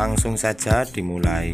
langsung saja dimulai.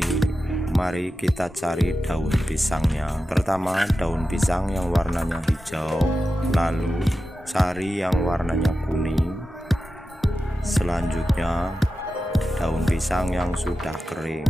Mari kita cari daun pisangnya. Pertama daun pisang yang warnanya hijau lalu cari yang warnanya kuning. Selanjutnya daun pisang yang sudah kering.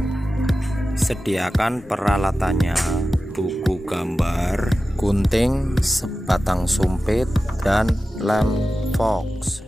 Sediakan peralatannya. Buku gambar gunting sebatang sumpit dan lem fox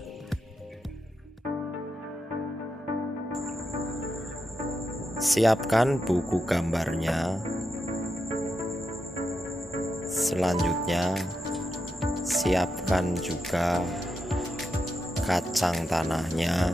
siapkan buku gambarnya. Selanjutnya siapkan juga kacang tanahnya.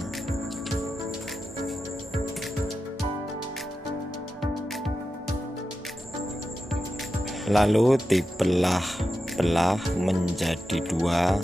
Lalu dibelah-belah menjadi dua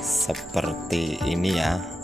seperti ini ya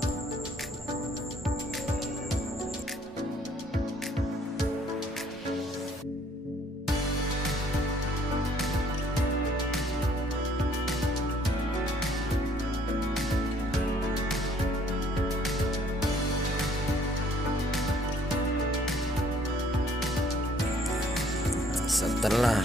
setelah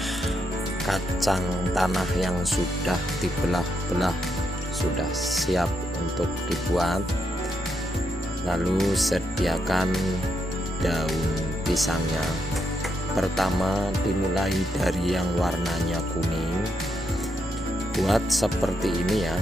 kacang tanah yang sudah dibelah-belah sudah siap untuk dibuat lalu sediakan daun pisangnya. Pertama dimulai dari yang warnanya kuning. Buat seperti ini ya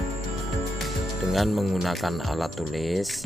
dengan menggunakan alat tulis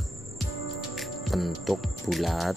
bentuk bulat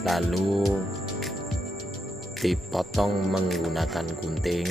lalu dipotong menggunakan gunting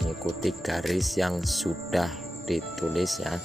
mengikuti garis yang sudah ditulis ya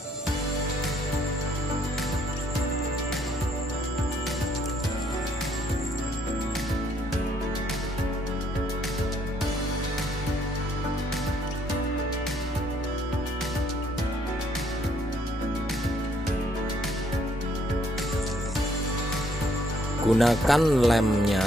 gunakan lemnya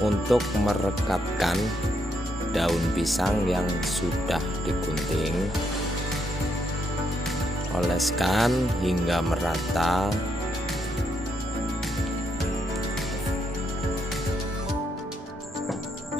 untuk merekatkan daun pisang yang sudah digunting. Oleskan hingga merata.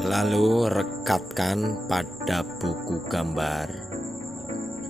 Lalu rekatkan pada buku gambar.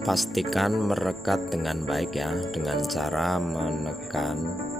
Pastikan merekat dengan baik ya dengan cara menekan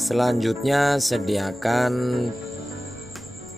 Selanjutnya sediakan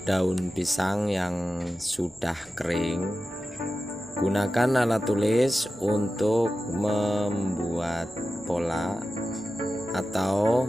daun pisang yang sudah kering. Gunakan alat tulis untuk membuat pola atau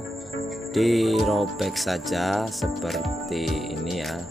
dirobek saja seperti ini ya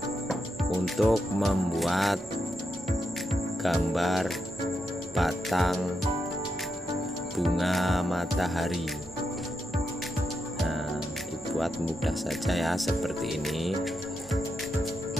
untuk membuat gambar batang bunga matahari dibuat mudah saja ya seperti ini.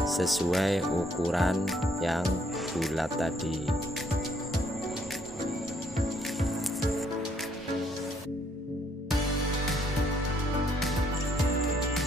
Sesuai ukuran yang bulat tadi.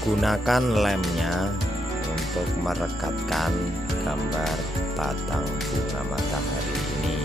Gunakan lemnya untuk merekatkan gambar batang bunga matahari ini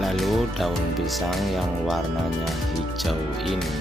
lalu daun pisang yang warnanya hijau ini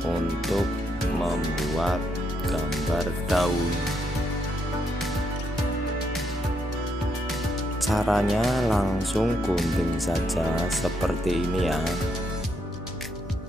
untuk membuat gambar daun. Caranya langsung gunting saja seperti ini ya.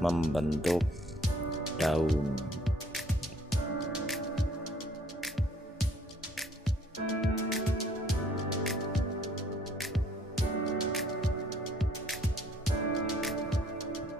Membentuk daun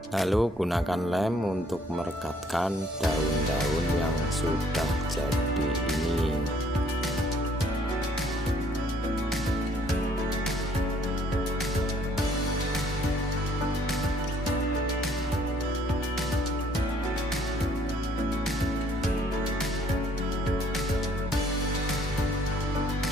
Lalu gunakan lem untuk merekatkan daun-daun yang sudah jadi ini.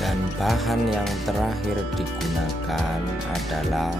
Dan bahan yang terakhir digunakan adalah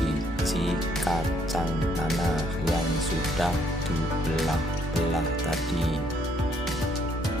biji kacang tanah yang sudah dibelah-belah tadi.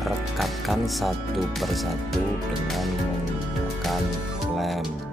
Rekatkan satu persatu dengan menggunakan lem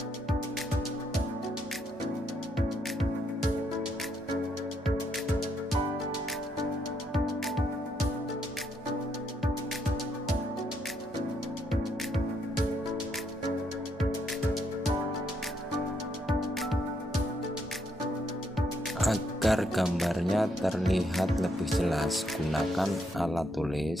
Agar gambarnya terlihat lebih jelas, gunakan alat tulis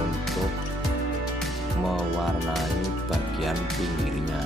untuk mewarnai bagian pinggirnya.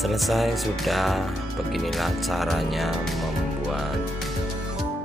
Selesai sudah. Beginilah caranya membuat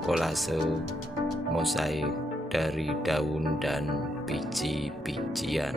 kolase mosaik dari daun dan biji-bijian.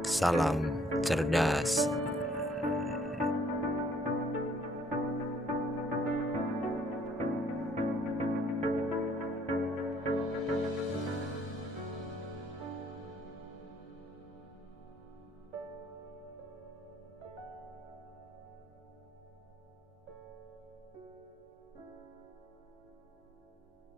Salam cerdas